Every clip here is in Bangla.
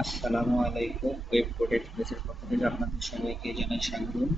আসসালামু আলাইকুম ওয়েব কোড এক্সপ্রেসের পক্ষ থেকে আপনাদের সবাইকে জানাই স্বাগতম।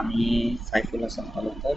আমি সাইফুল হাসান তালুকদার।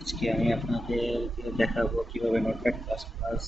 আজকে আমি আপনাদেরকে দেখাবো কীভাবে notepad plus plus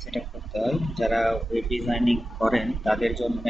set up করতে হয়। যারা ওয়েব ডিজাইনিং করেন, তাদের জন্য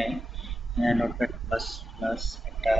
নোটপ্যাড প্লাস প্লাস একটা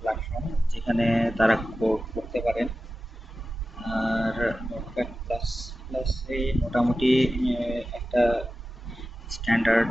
প্ল্যাটফর্ম যেখানে তারা কোড করতে পারেন। আর নোটপ্যাড প্লাস প্লাসে মোটামুটি একটা স্ট্যান্ডার্ড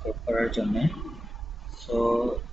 কোড করার জন্য। সো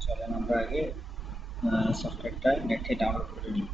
চলেন আমরা আগে সফটওয়্যারটা নেটে ডাউনলোড করে নিই।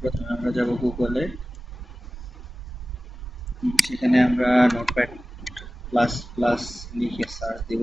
প্রথমে আমরা যাব গুগলে সেখানে আমরা নোটপ্যাড প্লাস প্লাস লিখে সার্চ দিব।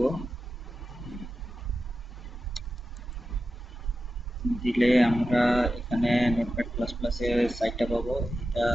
দিলে আমরা এখানে নোটপ্যাড প্লাস প্লাসের সাইটটা পাবো। এটা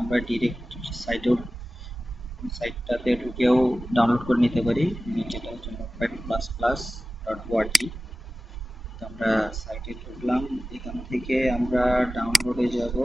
আমরা ডিরেক্ট সাইটেও সাইটটাতে ঢুকেও ডাউনলোড করে নিতে পারি। যেটা হচ্ছে নোটপ্যাড প্লাস প্লাস ডট ওয়ার্জি আমরা সাইটে ঢুকলাম। এখান থেকে আমরা ডাউনলোডে যাব।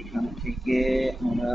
এখান থেকে আমরা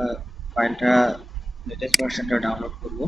ফাইলটা লেটেস্ট ভার্সনটা ডাউনলোড করব।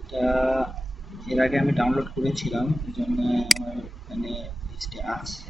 এটা এর আগে আমি ডাউনলোড করেছিলাম, এই জন্য আমার এখানে লিস্টে আছে।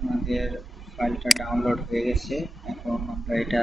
আমাদের ফাইলটা ডাউনলোড হয়ে গেছে, এখন আমরা এটা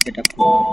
সেট আপ করব।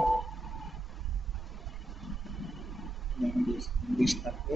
ইংলিশ থাকবে।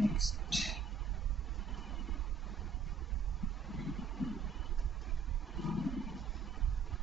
নেক্সট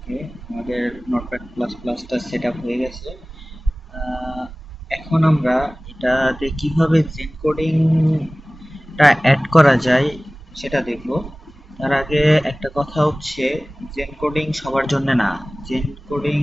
ওকে আমাদের নোটপ্যাড প্লাস প্লাসটা সেট আপ হয়ে গেছে। এখন আমরা এটাতে কীভাবে জেন কোডিংটা অ্যাড করা যায় সেটা দেখব। তার আগে একটা কথা হচ্ছে জেন কোডিং সবার জন্য না। জেন কোডিং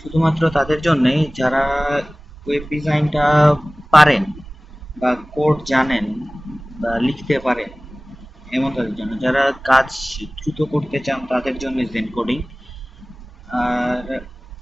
শুধুমাত্র তাদের জন্যই, যারা ওয়েব ডিজাইনটা পারেন বা কোড জানেন বা লিখতে পারেন এমন তাদের জন্য। যারা কাজ দ্রুত করতে চান, তাদের জন্য জেন কোডিং আর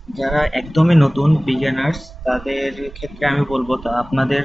যারা একদমই নতুন বিগিনার্স তাদের ক্ষেত্রে আমি বলব তা, আপনাদের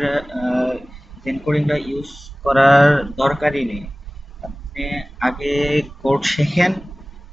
জেন কোডিংটা ইউজ করার দরকারই নেই। আপনি আগে কোড শেখেন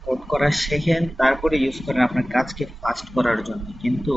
কোড করা শেখেন, তারপরে ইউজ করেন আপনার কাজকে ফাস্ট করার জন্য। কিন্তু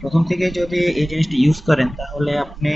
প্রথম থেকে যদি এই জিনিসটা ইউজ করেন, তাহলে আপনি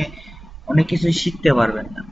অনেক কিছুই শিখতে পারবেন না।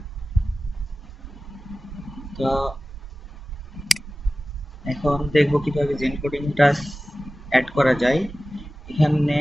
তো এখন দেখব কীভাবে জেন কোডিংটা অ্যাড করা যায়। এখানে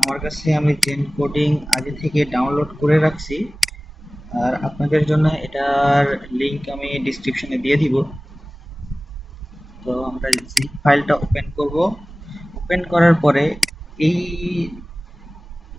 আমার কাছে আমি জেন কোডিং আগে থেকে ডাউনলোড করে রাখছি। আর আপনাদের জন্য এটার লিংক আমি ডিসক্রিপশনে দিয়ে দিব। তো আমরা জিপ ফাইলটা ওপেন করব ওপেন করার পরে এই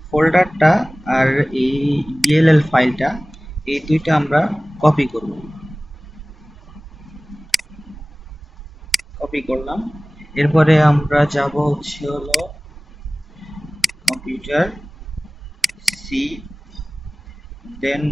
ফোল্ডারটা আর এই ডিএলএল ফাইলটা এই দুইটা আমরা কপি করব। কপি করলাম। এরপরে আমরা যাব হচ্ছে হলো কম্পিউটার সি দেন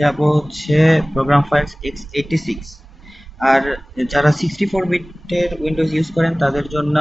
যাব হচ্ছে program files x eighty six আর যারা সিক্সটি ফোর বিটের উইন্ডোজ ইউজ করেন, তাদের জন্য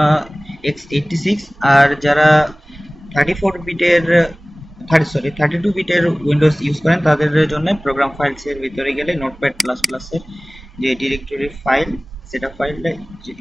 এক্স এইটটি সিক্স আর যারা থার্টি ফোর বিটের থার্টি সরি থার্টি টু বিটের উইন্ডোজ ইউজ করেন, তাদের জন্য প্রোগ্রাম ফাইলসের ভিতরে গেলে নোটপ্যাড প্লাস প্লাসের যে ডিরেক্টরি ফাইল সেটা ফাইলটা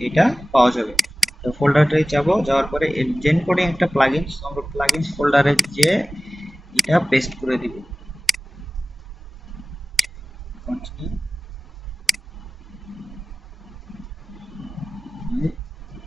এটা পাওয়া যাবে। তো ফোল্ডারটাই যাব, যাওয়ার পরে জেন কোডিং একটা প্লাগইনস আমরা প্লাগইনস ফোল্ডারে যে এটা পেস্ট করে দিব।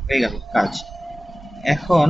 হয়ে গেল কাজ। এখন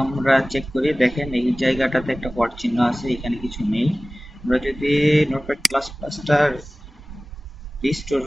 আমরা চেক করি, দেখেন এই জায়গাটাতে একটা হট চিহ্ন আছে, এখানে কিছু নেই। আমরা যদি নোটপ্যাড প্লাস প্লাসটার রিস্টোর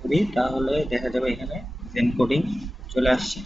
করি, তাহলে দেখা যাবে এখানে জেন কোডিং চলে আসছে।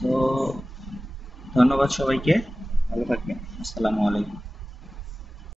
তো ধন্যবাদ সবাইকে, ভালো থাকবেন। আসসালামু আলাইকুম।